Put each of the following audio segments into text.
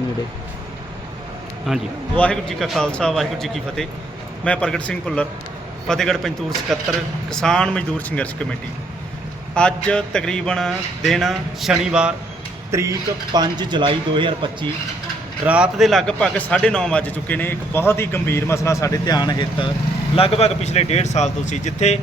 ਨੇੜੇ ਹਾਂਜੀ। ਵਾਹਿਗੁਰੂ ਜੀ ਕਾ ਖਾਲਸਾ ਵਾਹਿਗੁਰੂ ਜੀ ਕੀ ਫਤਿਹ। ਮੈਂ ਪ੍ਰਗਟ ਸਿੰਘ ਭੁੱਲਰ ਫਤਿਹਗੜ੍ਹ ਪੰਤੂਰ ਸਕੱਤਰ ਕਿਸਾਨ ਮਜ਼ਦੂਰ ਸੰਘਰਸ਼ ਕਮੇਟੀ। ਅੱਜ ਤਕਰੀਬਨ ਦਿਨ ਸ਼ਨੀਵਾਰ ਤਰੀਕ 5 ਜੁਲਾਈ 2025 ਰਾਤ ਦੇ ਲਗਭਗ 9:30 ਵੱਜ ਚੁੱਕੇ ਨੇ। ਇੱਕ ਬਹੁਤ ਹੀ ਗੰਭੀਰ ਮਸਲਾ ਸਾਡੇ ਧਿਆਨ ਹਿੱਤ ਲਗਭਗ ਪਿਛਲੇ 1.5 ਸਾਲ ਤੋਂ ਸੀ ਜਿੱਥੇ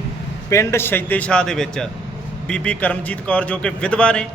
ਪਿੰਡ ਸ਼ਹੀਦੇ ਸ਼ਾਹ ਦੇ ਵਿੱਚ ਬੀਬੀ ਕਰਮਜੀਤ ਕੌਰ ਜੋ ਕਿ ਵਿਧਵਾ ਨੇ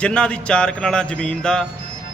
ਜਿਨ੍ਹਾਂ ਦੀ ਚਾਰ ਕਨਾਲਾਂ ਜ਼ਮੀਨ ਦਾ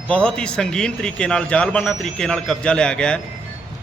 ਬਹੁਤ ਹੀ ਸੰਗੀਨ ਤਰੀਕੇ ਨਾਲ, ਜ਼ਾਲਮਾਨਾ ਤਰੀਕੇ ਨਾਲ ਕਬਜ਼ਾ ਲਿਆ ਗਿਆ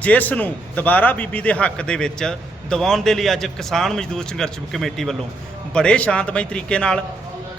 ਜਿਸ ਨੂੰ ਦੁਬਾਰਾ ਬੀਬੀ ਦੇ ਹੱਕ ਦੇ ਵਿੱਚ ਦਿਵਾਉਣ ਦੇ ਲਈ ਅੱਜ ਕਿਸਾਨ ਮਜ਼ਦੂਰ ਸੰਘਰਸ਼ ਕਮੇਟੀ ਵੱਲੋਂ ਬੜੇ ਸ਼ਾਂਤਮਈ ਤਰੀਕੇ ਨਾਲ,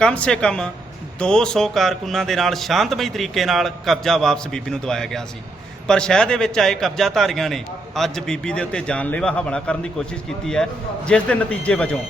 ਕਮ ਸੇ ਕਮ 200 ਕਾਰਕੁਨਾਂ ਦੇ ਨਾਲ ਸ਼ਾਂਤਮਈ ਤਰੀਕੇ ਨਾਲ ਕਬਜ਼ਾ ਵਾਪਸ ਬੀਬੀ ਨੂੰ ਦਵਾਇਆ ਗਿਆ ਸੀ। ਪਰ ਸ਼ਹਿਰ ਦੇ ਵਿੱਚ ਆਏ ਕਬਜ਼ਾ ਧਾਰੀਆਂ ਨੇ ਅੱਜ ਬੀਬੀ ਦੇ ਉੱਤੇ ਜਾਨਲੇਵਾ ਹਮਲਾ ਕਰਨ ਦੀ ਕੋਸ਼ਿਸ਼ ਕੀਤੀ ਹੈ, ਜਿਸ ਦੇ ਨਤੀਜੇ ਵਜੋਂ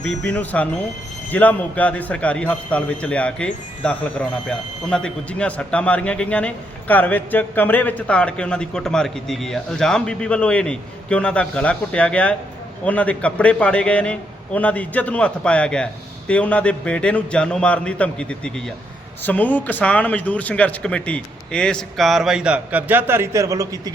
ਬੀਬੀ ਨੂੰ ਸਾਨੂੰ ਜ਼ਿਲ੍ਹਾ ਮੋਗਾ ਦੇ ਸਰਕਾਰੀ ਹਸਪਤਾਲ ਵਿੱਚ ਲਿਆ ਕੇ ਦਾਖਲ ਕਰਾਉਣਾ ਪਿਆ। ਉਹਨਾਂ ਤੇ ਗੁੱਜੀਆਂ ਸੱਟਾਂ ਮਾਰੀਆਂ ਗਈਆਂ ਨੇ। ਘਰ ਵਿੱਚ ਕਮਰੇ ਵਿੱਚ ਤਾੜ ਕੇ ਉਹਨਾਂ ਦੀ ਕੁੱਟਮਾਰ ਕੀਤੀ ਗਈ ਹੈ। ਇਲਜ਼ਾਮ ਬੀਬੀ ਵੱਲੋਂ ਇਹ ਨੇ ਕਿ ਉਹਨਾਂ ਦਾ ਗਲਾ ਘੁੱਟਿਆ ਗਿਆ ਹੈ। ਉਹਨਾਂ ਦੇ ਕੱਪੜੇ ਪਾੜੇ ਗਏ ਨੇ। ਉਹਨਾਂ ਦੀ ਇੱਜ਼ਤ ਨੂੰ ਹੱਥ ਪਾਇਆ ਗਿਆ ਹੈ ਤੇ ਉਹਨਾਂ ਦੇ ਬੇਟੇ ਨੂੰ ਜਾਨੋਂ ਮਾਰਨ ਦੀ ਧਮਕੀ ਦਿੱਤੀ ਗਈ ਹੈ। ਸਮੂਹ ਕਿਸਾਨ ਮਜ਼ਦੂਰ ਸੰਘਰਸ਼ ਕਮੇਟੀ ਇਸ ਕਾਰਵਾਈ ਦਾ, ਕਬਜ਼ਾਧਾਰੀ ਧਿਰ ਵੱਲੋਂ ਕੀਤੀ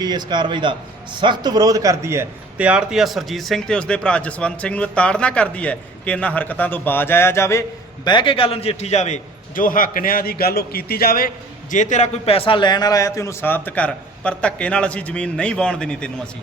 ਗਈ ਇਸ ਕਾਰਵਾਈ ਦਾ ਸਖਤ ਵਿਰੋਧ ਕਰਦੀ ਹੈ। ਤੇ ਆੜਤੀਆ ਸਰਜੀਤ ਸਿੰਘ ਤੇ ਉਸਦੇ ਭਰਾ ਜਸਵੰਤ ਸਿੰਘ ਨੂੰ ਇਹ ਤਾੜਨਾ ਕਰਦੀ ਹੈ ਕਿ ਇਹਨਾਂ ਹਰਕਤਾਂ ਤੋਂ ਬਾਜ ਆਇਆ ਜਾਵੇ, ਬਹਿ ਕੇ ਗੱਲ ਨਜਿੱਠੀ ਜਾਵੇ, ਜੋ ਹੱਕਨਿਆਂ ਦੀ ਗੱਲ ਉਹ ਕੀਤੀ ਜਾਵੇ, ਜੇ ਤੇਰਾ ਕੋਈ ਪੈਸਾ ਲੈਣ ਵਾਲਾ ਹੈ ਤੇ ਉਹਨੂੰ ਸਾਬਤ ਕਰ, ਪਰ ਧੱਕੇ ਨਾਲ ਅਸੀਂ ਜ਼ਮੀਨ ਨਹੀਂ ਵਾਉਣ ਦੇਣੀ ਤੈਨੂੰ ਅਸੀਂ।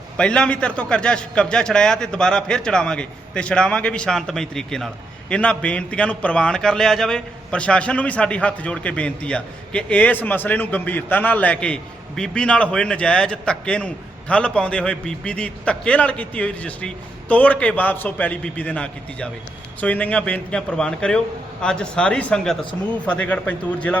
ਪਹਿਲਾਂ ਵੀ ਤੇਰੇ ਤੋਂ ਕਰਜ਼ਾ, ਕਬਜ਼ਾ ਛੜਾਇਆ ਤੇ ਦੁਬਾਰਾ ਫਿਰ ਚੜਾਵਾਂਗੇ, ਤੇ ਛੜਾਵਾਂਗੇ ਵੀ ਸ਼ਾਂਤਮਈ ਤਰੀਕੇ ਨਾਲ। ਇਹਨਾਂ ਬੇਨਤੀਆਂ ਨੂੰ ਪ੍ਰਵਾਨ ਕਰ ਲਿਆ ਜਾਵੇ। ਪ੍ਰਸ਼ਾਸਨ ਨੂੰ ਵੀ ਸਾਡੀ ਹੱਥ ਜੋੜ ਕੇ ਬੇਨਤੀ ਆ ਕਿ ਇਸ ਮਸਲੇ ਨੂੰ ਗੰਭੀਰਤਾ ਨਾਲ ਲੈ ਕੇ ਬੀਬੀ ਨਾਲ ਹੋਏ ਨਜਾਇਜ਼ ਧੱਕੇ ਨੂੰ ਠੱਲ ਪਾਉਂਦੇ ਹੋਏ ਬੀਬੀ ਦੀ ਧੱਕੇ ਨਾਲ ਕੀਤੀ ਹੋਈ ਰਜਿਸਟਰੀ ਤੋੜ ਕੇ ਵਾਪਸ ਉਹ ਪੈਲੀ ਬੀਬੀ ਦੇ ਨਾਂ ਕੀਤੀ ਜਾਵੇ। ਸੋ ਇੰਨੀਆਂ ਬੇਨਤੀਆਂ ਪ੍ਰਵਾਨ ਕਰਿਓ। ਅੱਜ ਸਾਰੀ ਸੰਗਤ ਸਮੂਹ ਫਤਿਹਗੜ੍ਹ ਪੰਤੂਰ ਜ਼ਿਲ੍ਹਾ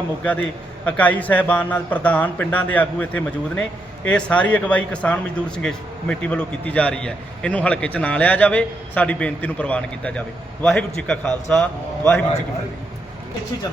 ਮੋਗਾ ਦੇ ਇਕਾਈ ਸਹਿਬਾਨ ਨਾਲ ਪ੍ਰਧਾਨ ਪਿੰਡਾਂ ਦੇ ਆਗੂ ਇੱਥੇ ਮੌਜੂਦ ਨੇ। ਇਹ ਸਾਰੀ ਅਗਵਾਈ ਕਿਸਾਨ ਮਜ਼ਦੂਰ ਸੰਘਰਸ਼ ਕਮੇਟੀ ਵੱਲੋਂ ਕੀਤੀ ਜਾ ਰਹੀ ਹੈ। ਇਹਨੂੰ ਹਲਕੇ 'ਚ ਨਾ ਲਿਆ ਜਾਵੇ, ਸਾਡੀ ਬੇਨਤੀ ਨੂੰ ਪ੍ਰਵਾਨ ਕੀਤਾ ਜਾਵੇ। ਵਾਹਿਗੁਰੂ ਜੀ ਕਾ ਖਾਲਸਾ, ਵਾਹਿਗੁਰੂ ਜੀ ਕੀ ਫਤਿਹ। ਇੱਥੇ ਚੱਲ।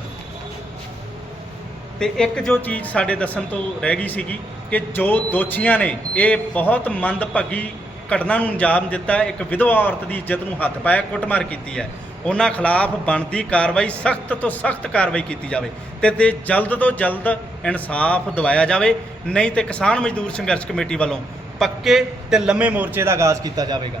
ਤੇ ਇੱਕ ਜੋ ਚੀਜ਼ ਸਾਡੇ ਦੱਸਣ ਤੋਂ ਰਹਿ ਗਈ ਸੀਗੀ ਕਿ ਜੋ ਦੋਸ਼ੀਆਂ ਨੇ, ਇਹ ਬਹੁਤ ਮੰਦਭਾਗੀ ਘਟਨਾ ਨੂੰ ਅੰਜਾਮ ਦਿੱਤਾ ਇੱਕ ਵਿਧਵਾ ਔਰਤ ਦੀ ਇੱਜ਼ਤ ਨੂੰ ਹੱਥ ਪਾਇਆ ਕੁੱਟਮਾਰ ਕੀਤੀ ਹੈ। ਉਹਨਾਂ ਖਿਲਾਫ ਬਣਦੀ ਕਾਰਵਾਈ ਸਖਤ ਤੋਂ ਸਖਤ ਕਾਰਵਾਈ ਕੀਤੀ ਜਾਵੇ ਤੇ ਤੇ ਜਲਦ ਤੋਂ ਜਲਦ ਇਨਸਾਫ ਦਿਵਾਇਆ ਜਾਵੇ ਨਹੀਂ ਤੇ ਕਿਸਾਨ ਮਜ਼ਦੂਰ ਸੰਘਰਸ਼ ਕਮੇਟੀ ਵੱਲੋਂ ਪੱਕੇ ਤੇ ਲੰਮੇ ਮੋਰਚੇ ਦਾ ਆਗਾਜ਼ ਕੀਤਾ ਜਾਵੇਗਾ।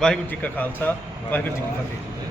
ਵਾਹਿਗੁਰੂ ਜੀ ਕਾ ਖਾਲਸਾ ਵਾਹਿਗੁਰੂ ਜੀ ਕੀ ਫਤਿਹ।